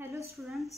Hello students.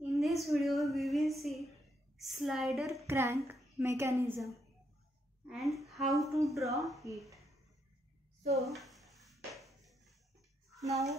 In this video we will see slider crank mechanism and how to draw it. So now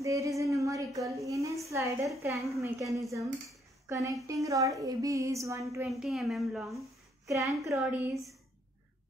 there is a numerical in a slider crank mechanism connecting rod AB is 120 mm long, crank rod is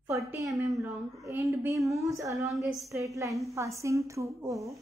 40 mm long, end B moves along a straight line passing through O.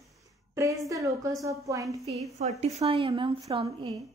Trace the locus of point P 45 mm from A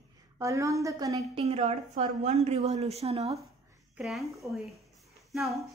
along the connecting rod for one revolution of crank OA. Now,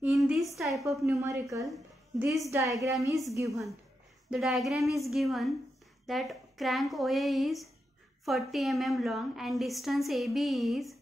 in this type of numerical, this diagram is given. The diagram is given that crank OA is 40 mm long and distance AB is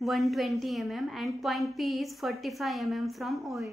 120 mm and point P is 45 mm from OA.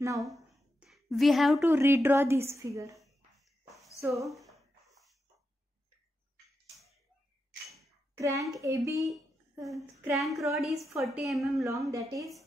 Now, we have to redraw this figure. So, crank AB, uh, crank rod is 40 mm long that is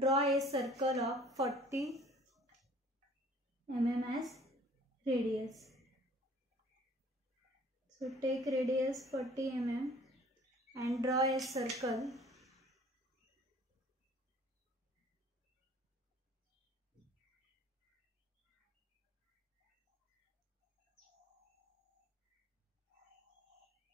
draw a circle of 40 mm as radius. So take radius 40 mm and draw a circle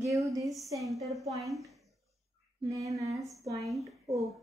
give this center point name as point O.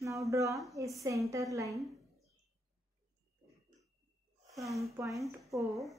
Now draw a center line from point O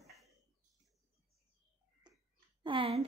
and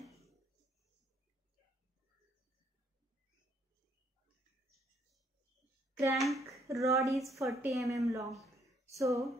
crank rod is 40 mm long. So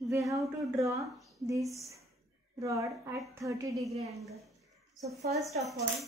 we have to draw this rod at 30 degree angle. So first of all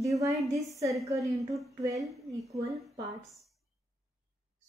divide this circle into 12 equal parts.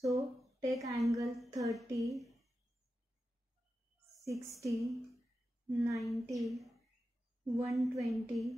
So take angle 30, 60, 90, 120,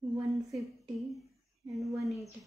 150 and 180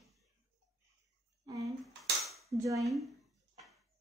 and join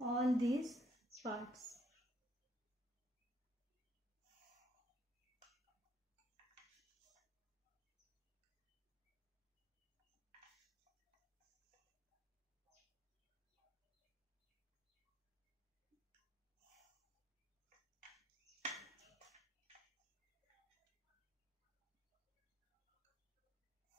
all these parts.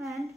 and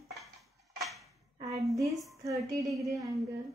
at this 30 degree angle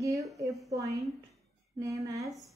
give a point name as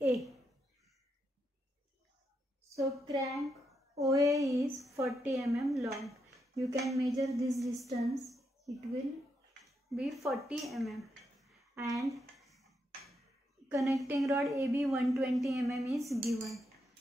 A. So crank OA is 40 mm long. You can measure this distance. It will be 40 mm and connecting rod AB 120 mm is given.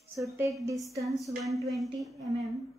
So take distance 120 mm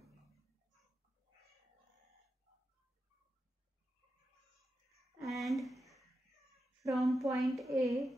and from point A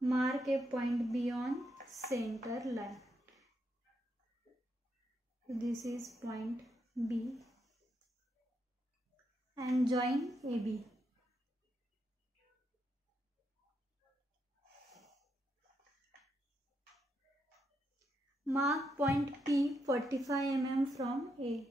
mark a point beyond center line. This is point B and join AB. Mark point P 45 mm from A.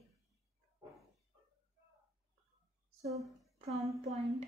So from point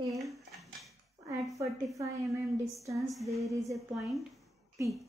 A at 45 mm distance there is a point P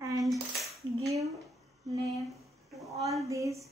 and give name to all these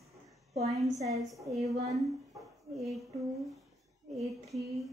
points as A1, A2, A3,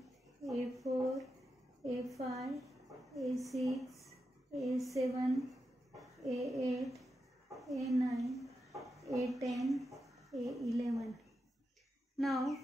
A4, A5, A6, A7, A8, A9, A10, A11. Now,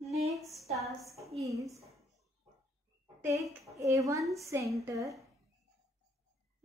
next task is take A1 center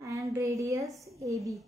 and radius AB.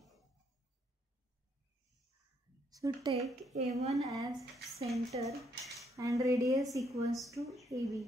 So take A1 as center and radius equals to AB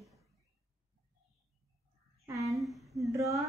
and draw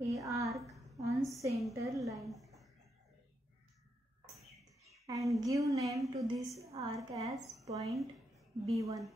a arc on center line and give name to this arc as point B1.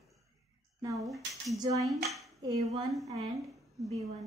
Now join A1 and B1.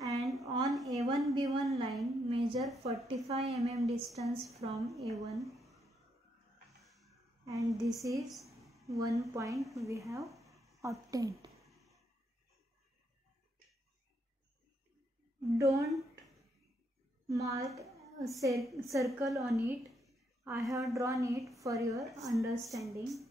And on A1 B1 line measure 45 mm distance from A1 and this is one point we have obtained. Don't mark a circle on it. I have drawn it for your understanding.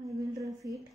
I will rough it.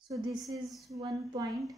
So this is one point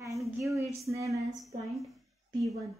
and give its name as point P1.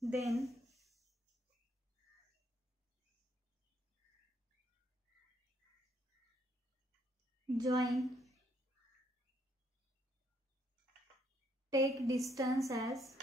Then join take distance as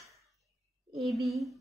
AB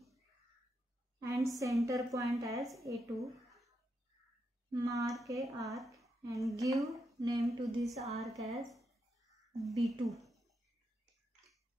and center point as A2 mark a arc and give name to this arc as B2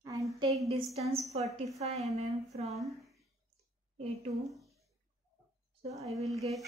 and take distance 45 mm from A2 so I will get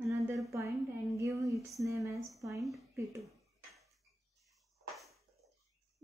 another point and give its name as point P2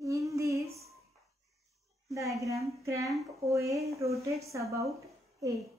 in this diagram crank OA rotates about A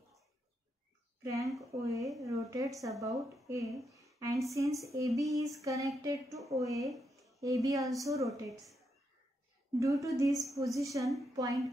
crank OA rotates about A and since AB is connected to OA AB also rotates due to this position point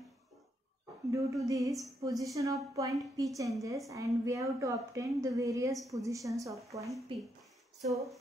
Due to this, position of point P changes and we have to obtain the various positions of point P. So,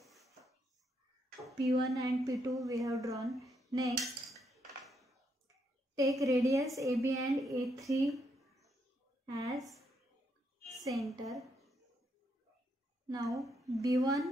P1 and P2 we have drawn. Next, take radius AB and A3 as center. Now, B1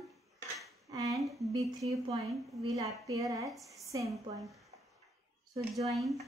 and B3 point will appear as same point. So, join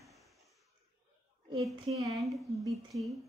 a3 and B3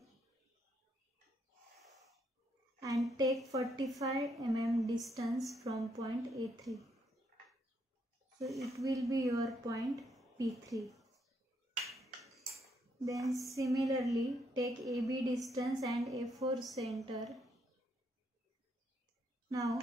and take 45 mm distance from point A3. So it will be your point P3. Then similarly take AB distance and A4 center. Now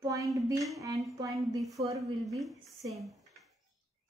point B and point B4 will be same.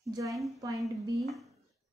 Join point B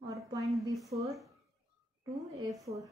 or point B4 to A4.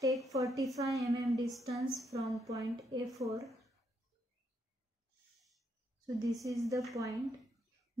Take 45 mm distance from point A4. So this is the point.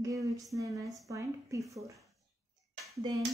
Give its name as point P4. Then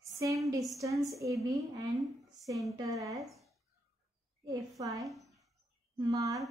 same distance AB and center as A5. Mark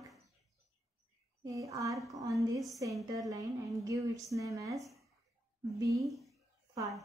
a arc on this center line and give its name as B5.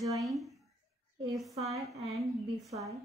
Join A5 and B5.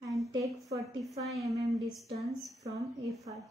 And take 45 mm distance from A5.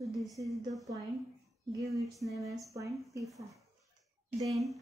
So this is the point. Give its name as point P5. Then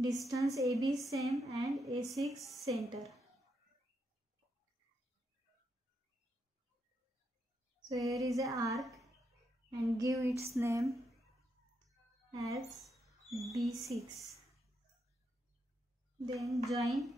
distance AB same and A6 center. So here is an arc and give its name as B6. Then join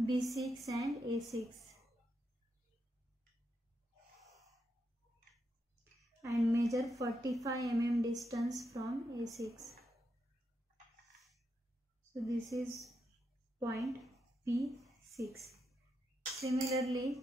B6 and A6. And measure 45 mm distance from A6. So this is point P6. Similarly,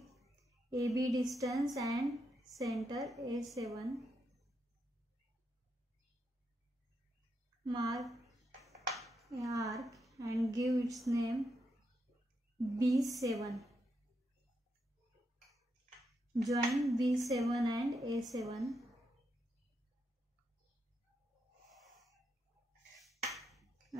AB distance and center A7 mark arc and give its name B7 join B7 and A7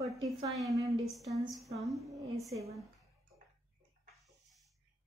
45 mm distance from A7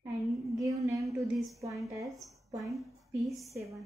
and give name to this point as point P7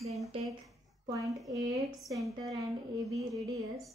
then take point A8 center and AB radius.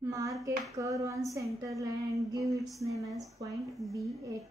Mark a curve on center line and give its name as point B8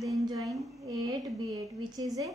then join A8 B8 which is a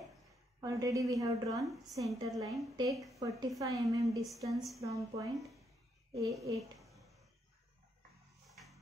already we have drawn center line. Take 45 mm distance from point A8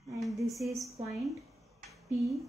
and this is point P8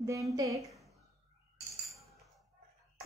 then take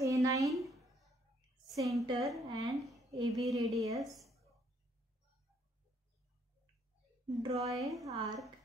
A9 center and AB radius. Draw a arc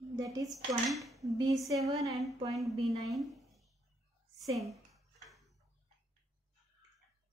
that is point B7 and point B9 same.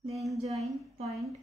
Then join point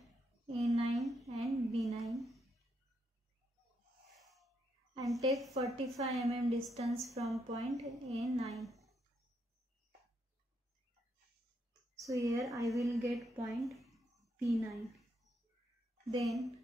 A9 and B9 and take 45 mm distance from point A9 so here I will get point P9 then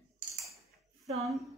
from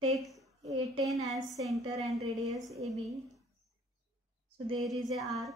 take A10 as center and radius AB. So there is a arc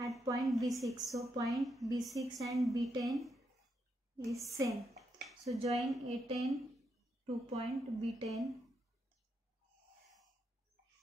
at point B6. So point B6 and B10 is same. So join A10 to point B10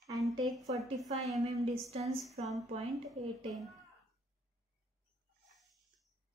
and take 45 mm distance from point A10.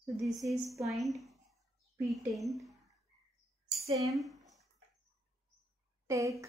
So this is point P10. Same take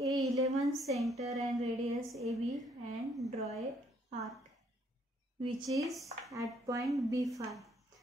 A11 center and radius AB and draw a arc which is at point B5.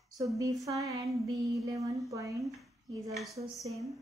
So B5 and B11 point is also same.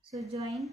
So join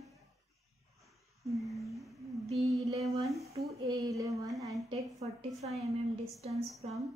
B11 to A11 and take 45 mm distance from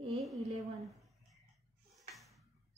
A11.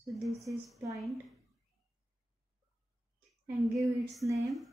So this is point and give its name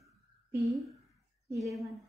P11.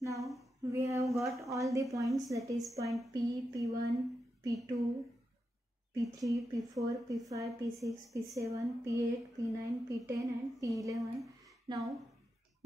Now we have got all the points that is point P, P1, P2, P3, P4, P5, P6, P7, P8, P9, P10 and P11. Now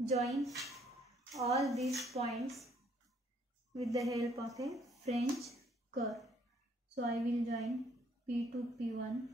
join all these points with the help of a French curve. So I will join P2, P1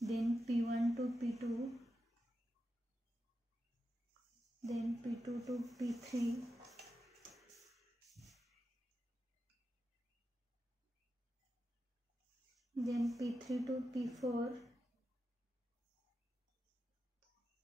then P1 to P2 then P2 to P3 then P3 to P4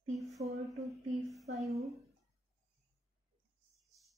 P4 to P5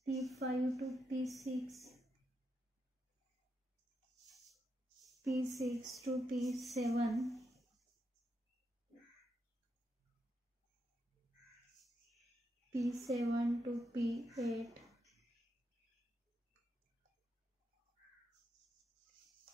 P5 to P6 P6 to P7 P7 to P8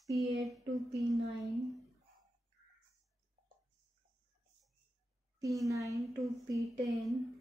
P8 to P9 P9 to P10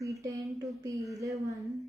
P10 to P11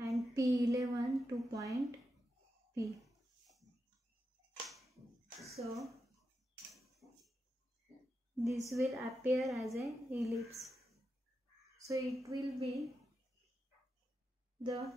and P11 to point P. So this will appear as a ellipse. So it will be the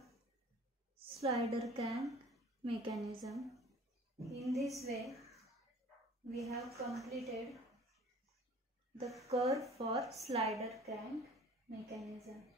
slider crank mechanism. In this way we have completed the curve for slider crank mechanism